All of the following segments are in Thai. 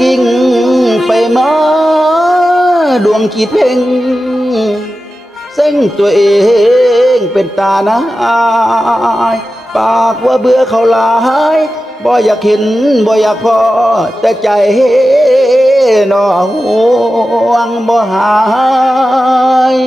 กิ้งไปมาดวงขีดเพ่งเส้งตัวเองเป็นตานะอายปากว่าเบื่อเขาลายบ่อยากเห็นบ่อยากพอ แต่ใจหนอห่วงบ่หาย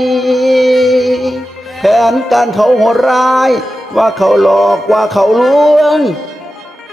แผนการเขาโหดร้าย ว่าเขาหลอกว่าเขาลวง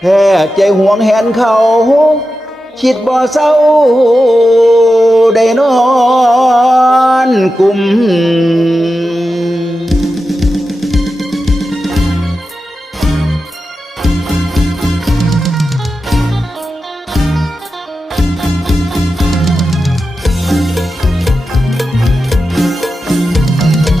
แค่ใจห่วงแหนเขา คิดบ่เศร้าได้นอนกลุ่ม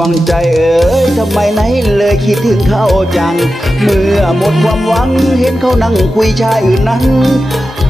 วงใจเอ๋ยทำไมไหนเลยคิดถึงเขาจัง เมื่อหมดความหวังเห็นเขานั่งคุยชายอื่นนั้น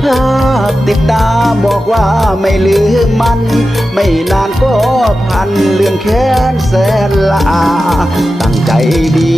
ภาพติดตาบอกว่าไม่ลืมมัน ไม่นานก็พันเรื่องแค้นแสนละอาตั้งใจดี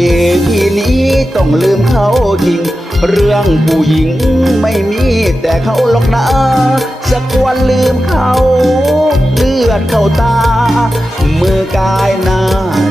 ทีนี้ต้องลืมเขาจริง เรื่องผู้หญิงไม่มีแต่เขาหรอกนะ สักวันลืมเขา อดเข้าตา มือกายหน้า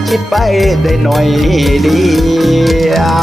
ชิดไปได้หน่อยเดียว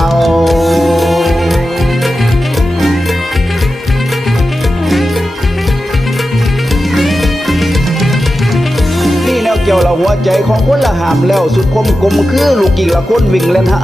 กี่ยวละหัวใจของคนละหามแล้วสุดคมกลมคือลูกกิ่งละคนวิ่งเล่นหา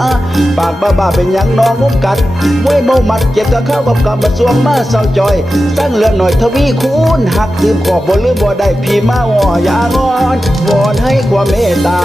ปากบ้าบ้าเป็นยังน้องมุกกัดไว้เมามัดเจ็บตะเข้ากับกับบัดสวงมาเศร้าจอยสร้างเรือนหน่อยทวีคูณหักลืมขอบบ่ลืมบ่ได้พี่มาวออย่างอนวอนให้ความเมตตา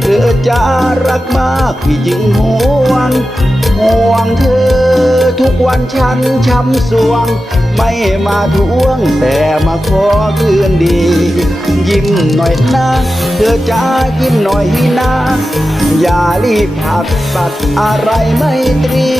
เธอจะรักมากพี่จึงห่วงห่วงเธอ ทุกวันฉันช้ำสวง ไม่มาทวงแต่มาขอคืนดี ยิ้มหน่อยนะเธอจะยิ้มหน่อยนะอย่ารีบหักตัดอะไรไม่ตรี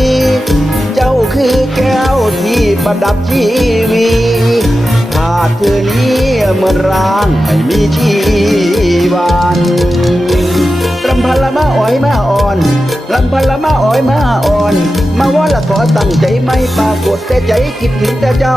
เจ้าคือแก้วที่ประดับชีวีขาดเธอนี้เหมือนร่างไม่มีชีวันรำพันละมาอ้อยมา ละขอตั้งใจไม่ปรากฏแต่ใจคิดถึงแต่เจ้า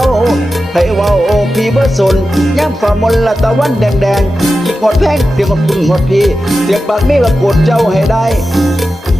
ให้ว่าโอพี่เบอร์สนย้ำฝ่ามนละตะวันแดงแดงคิดหดแพงเสียงคุณหดพี่เสียงปากไม่ปรากดเจ้าให้ได้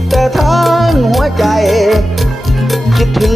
แต่ทั้งหัวใจ คิดถึง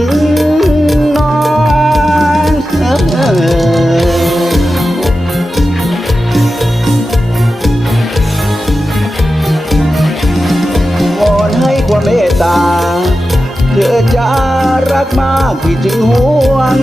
พี่จึงห่วง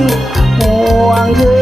ห่วงเธอ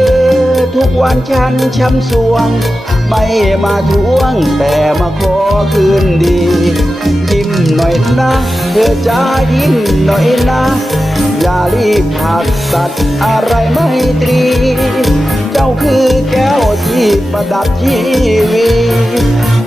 ทุกวันฉันช้ำสวง ไม่มาทวงแต่มาขอคืนดี ยิ้มหน่อยนะ เธอจะยิ้มหน่อยนะ อย่ารีบหักตัดอะไรไม่ตรี เจ้าคือแก้วที่ประดับชีวี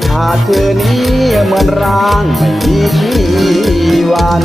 ขาดเธอนี้เหมือนร่างไม่มีชีวัน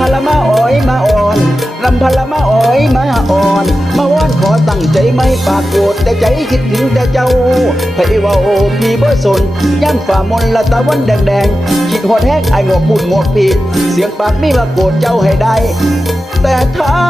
พะละมาอ้อยมาอ่อนลำพะละมาอ้อยมาอ่อน มาว่านขอตั้งใจไม่ปากโกรธแต่ใจคิดถึงแต่เจ้าให้ว่าโอพี่บอร์สนย่ำฝ่ามนละตะวันแดงแดงๆคิดหดแห้งไอ้งอกบุญงอกพี่เสียงปากไม่ว่าโกรธเจ้าให้ได้ แต่ทา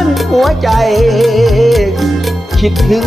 งหัวใจ คิดถึง